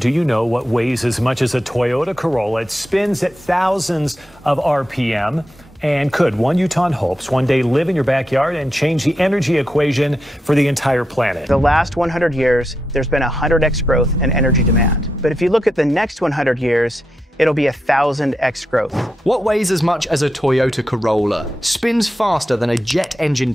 Do you know what weighs as much as a Toyota Corolla? It spins at thousands of RPM. And could one Utah hopes one day live in your backyard and change the energy equation for the entire planet? The last 100 years, there's been a 100x growth in energy demand. But if you look at the next 100 years, it'll be a 1000x growth. What weighs as much as a Toyota Corolla, spins faster than a jet engine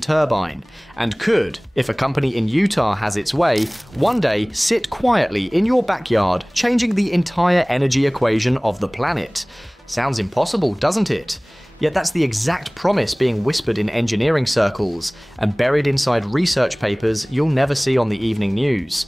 turbine, and could, if a company in Utah has its way, one day sit quietly in your backyard, changing the entire energy equation of the planet? Sounds impossible, doesn't it? Yet that's the exact promise being whispered in engineering circles and buried inside research papers you'll never see on the evening news.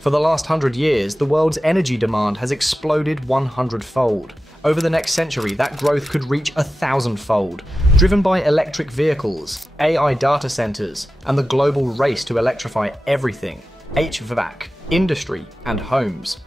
For the last hundred years, the world's energy demand has exploded 100 fold. Over the next century, that growth could reach a thousand-fold, driven by electric vehicles, AI data centers, and the global race to electrify everything HVAC, industry, and homes.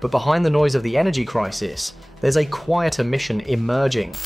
But behind the noise of the energy crisis, there's a quieter mission emerging.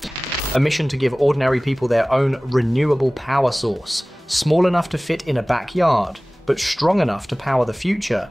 A mission to give ordinary people their own renewable power source, small enough to fit in a backyard, but strong enough to power the future.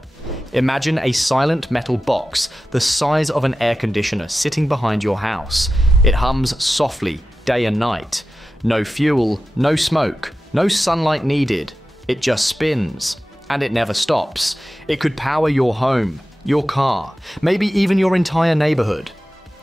Imagine a silent metal box the size of an air conditioner sitting behind your house. It hums softly, day and night. No fuel, no smoke, no sunlight needed. It just spins. And it never stops. It could power your home, your car, maybe even your entire neighborhood.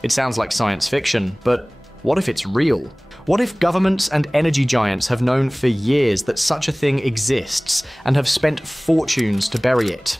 It sounds like science fiction, but what if it's real? What if governments and energy giants have known for years that such a thing exists and have spent fortunes to bury it?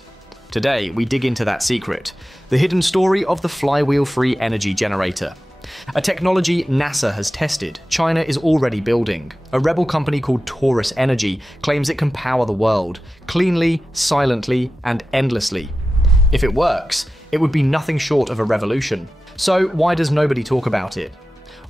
Today, we dig into that secret the hidden story of the flywheel free energy generator. A technology NASA has tested, China is already building. A rebel company called Taurus Energy claims it can power the world, cleanly, silently, and endlessly. If it works, it would be nothing short of a revolution. So, why does nobody talk about it?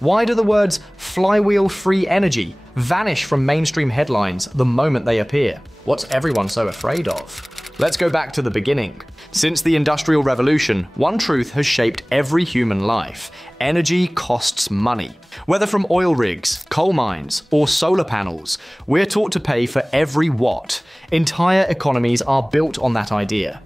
Why do the words flywheel free energy vanish from mainstream headlines the moment they appear? What's everyone so afraid of? Let's go back to the beginning. Since the Industrial Revolution, one truth has shaped every human life energy costs money. Whether from oil rigs, coal mines, or solar panels, we're taught to pay for every watt. Entire economies are built on that idea.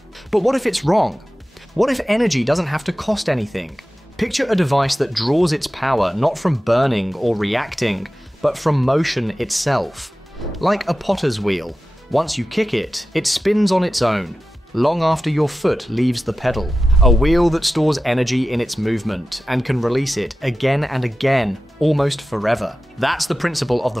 But what if it's wrong? What if energy doesn't have to cost anything? Picture a device that draws its power not from burning or reacting, but from motion itself. Like a potter's wheel, once you kick it, it spins on its own, long after your foot leaves the pedal. A wheel that stores energy in its movement and can release it again and again, almost forever. That's the principle of the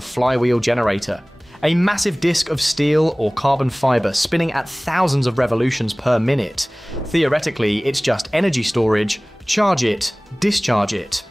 flywheel generator. A massive disk of steel or carbon fiber spinning at thousands of revolutions per minute. Theoretically, it's just energy storage, charge it, discharge it.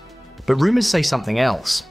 But rumours say something else.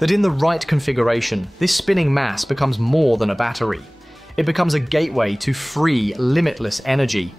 That in the right configuration, this spinning mass becomes more than a battery. It becomes a gateway to free, limitless energy.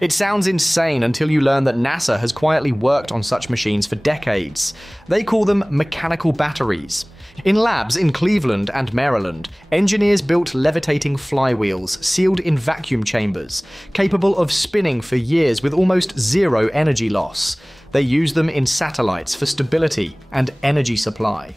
It sounds insane until you learn that NASA has quietly worked on such machines for decades. They call them mechanical batteries. In labs in Cleveland and Maryland, engineers built levitating flywheels sealed in vacuum chambers, capable of spinning for years with almost zero energy loss. They use them in satellites for stability and energy supply.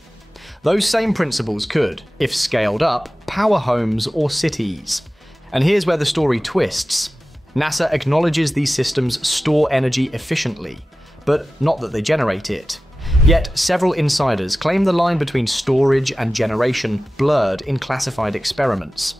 Those same principles could, if scaled up, power homes or cities. And here's where the story twists. NASA acknowledges these systems store energy efficiently, but not that they generate it. Yet, several insiders claim the line between storage and generation blurred in classified experiments.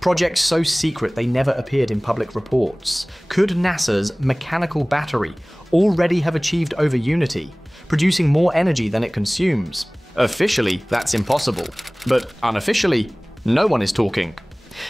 Projects so secret they never appeared in public reports. Could NASA's mechanical battery already have achieved over unity, producing more energy than it consumes? Officially, that's impossible. But unofficially, no one is talking.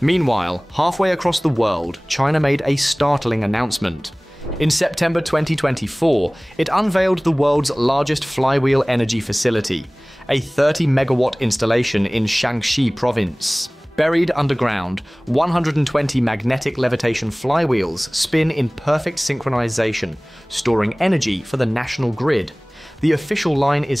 Meanwhile, halfway across the world, China made a startling announcement. In September 2024, it unveiled the world's largest flywheel energy facility, a 30 megawatt installation in Shaanxi province. Buried underground, 120 magnetic levitation flywheels spin in perfect synchronization, storing energy for the national grid. The official line is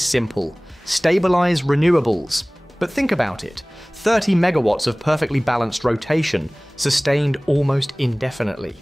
simple stabilize renewables. But think about it 30 megawatts of perfectly balanced rotation, sustained almost indefinitely.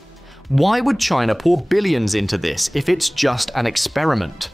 Why would China pour billions into this if it's just an experiment?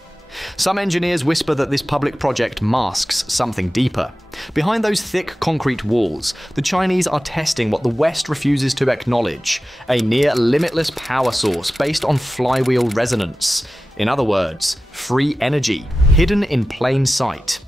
Some engineers whisper that this public project masks something deeper. Behind those thick concrete walls, the Chinese are testing what the West refuses to acknowledge a near limitless power source based on flywheel resonance. In other words, free energy, hidden in plain sight.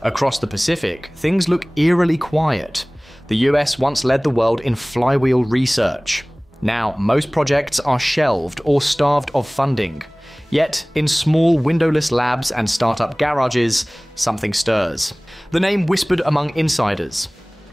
Across the Pacific, things look eerily quiet. The US once led the world in flywheel research. Now, most projects are shelved or starved of funding. Yet, in small windowless labs and startup garages, something stirs. The name whispered among insiders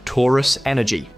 Taurus Energy.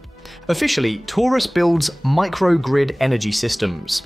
Officially, Taurus builds microgrid energy systems.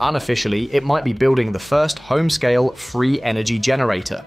Unofficially, it might be building the first home scale free energy generator.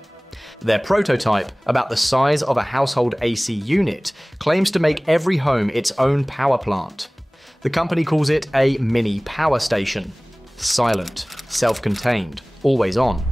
Their prototype, about the size of a household AC unit, claims to make every home its own power plant. The company calls it a mini power station. Silent, self contained, always on.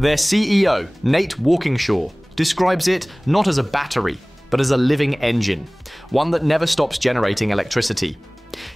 Their CEO, Nate Walkingshaw, describes it not as a battery, but as a living engine, one that never stops generating electricity.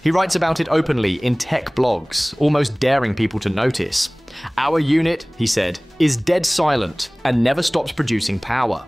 He writes about it openly in tech blogs, almost daring people to notice. Our unit, he said, is dead silent and never stops producing power.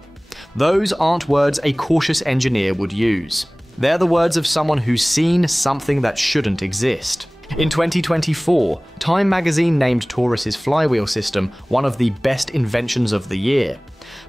Those aren't words a cautious engineer would use. They're the words of someone who's seen something that shouldn't exist. In 2024, Time magazine named Taurus's flywheel system one of the best inventions of the year.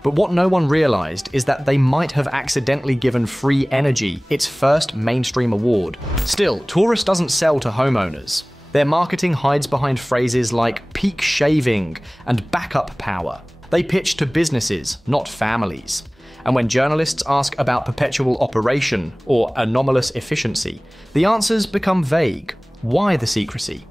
But what no one realized is that they might have accidentally given free energy its first mainstream award. Still, Taurus doesn't sell to homeowners. Their marketing hides behind phrases like peak shaving and backup power. They pitch to businesses, not families. And when journalists ask about perpetual operation or anomalous efficiency, the answers become vague. Why the secrecy?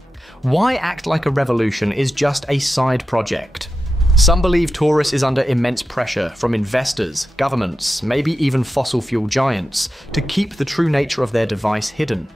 Why act like a revolution is just a side project? Some believe Taurus is under immense pressure from investors, governments, maybe even fossil fuel giants, to keep the true nature of their device hidden.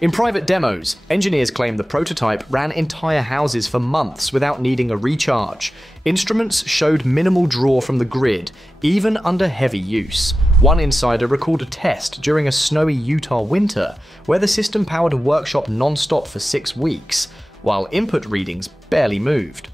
In private demos, engineers claim the prototype ran entire houses for months without needing a recharge. Instruments showed minimal draw from the grid, even under heavy use. One insider recalled a test during a snowy Utah winter where the system powered a workshop non stop for six weeks, while input readings barely moved.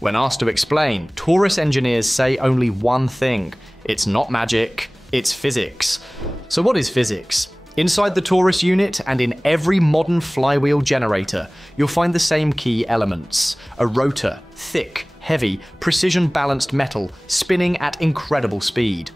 When asked to explain, Taurus engineers say only one thing it's not magic, it's physics. So, what is physics? Inside the Taurus unit and in every modern flywheel generator, you'll find the same key elements a rotor, thick, heavy, precision balanced metal spinning at incredible speed.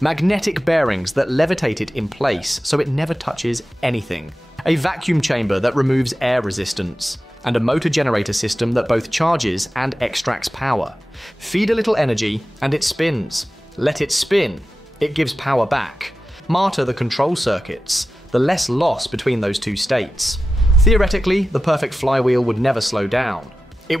Magnetic bearings that levitate it in place so it never touches anything. A vacuum chamber that removes air resistance and a motor generator system that both charges and extracts power. Feed a little energy, and it spins. Let it spin, it gives power back. Martyr the control circuits, the less loss between those two states. Theoretically, the perfect flywheel would never slow down. It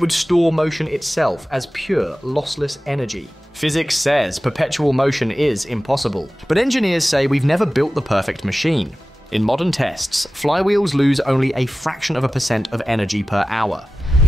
would store motion itself as pure, lossless energy. Physics says perpetual motion is impossible, but engineers say we've never built the perfect machine. In modern tests, flywheels lose only a fraction of a percent of energy per hour.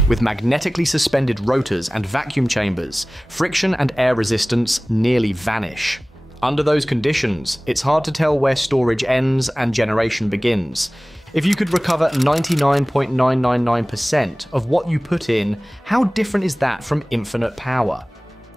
With magnetically suspended rotors and vacuum chambers, friction and air resistance nearly vanish. Under those conditions, it's hard to tell where storage ends and generation begins. If you could recover 99.999% of what you put in, how different is that from infinite power?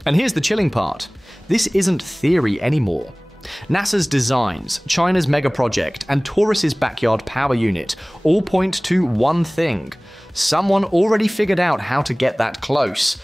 And here's the chilling part this isn't theory anymore. NASA's designs, China's mega project, and Taurus's backyard power unit all point to one thing. Someone already figured out how to get that close.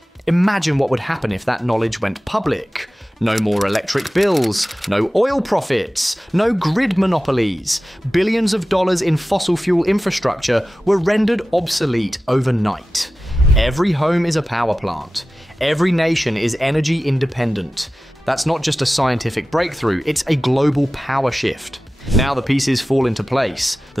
Imagine what would happen if that knowledge went public. No more electric bills, no oil profits, no grid monopolies. Billions of dollars in fossil fuel infrastructure were rendered obsolete overnight. Every home is a power plant. Every nation is energy independent. That's not just a scientific breakthrough, it's a global power shift. Now the pieces fall into place the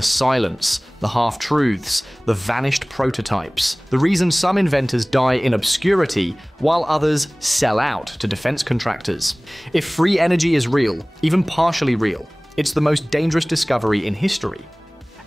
silence, the half truths, the vanished prototypes. The reason some inventors die in obscurity, while others sell out to defense contractors. If free energy is real, even partially real, it's the most dangerous discovery in history.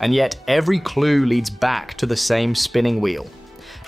And yet, every clue leads back to the same spinning wheel.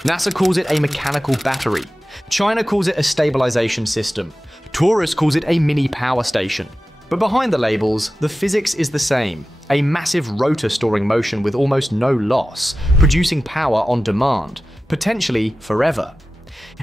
NASA calls it a mechanical battery. China calls it a stabilization system. Taurus calls it a mini power station. But behind the labels, the physics is the same a massive rotor storing motion with almost no loss, producing power on demand, potentially forever.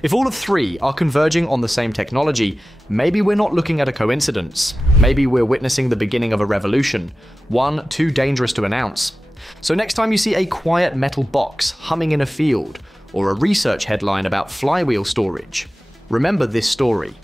If all of three are converging on the same technology, maybe we're not looking at a coincidence. Maybe we're witnessing the beginning of a revolution, one too dangerous to announce. So next time you see a quiet metal box humming in a field, or a research headline about flywheel storage, remember this story.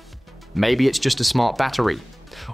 Maybe it's just a smart battery,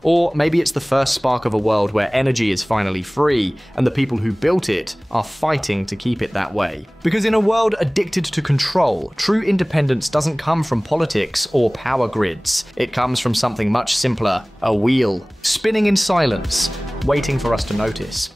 or maybe it's the first spark of a world where energy is finally free, and the people who built it are fighting to keep it that way. Because in a world addicted to control, true independence doesn't come from politics or power grids. It comes from something much simpler a wheel, spinning in silence, waiting for us to notice.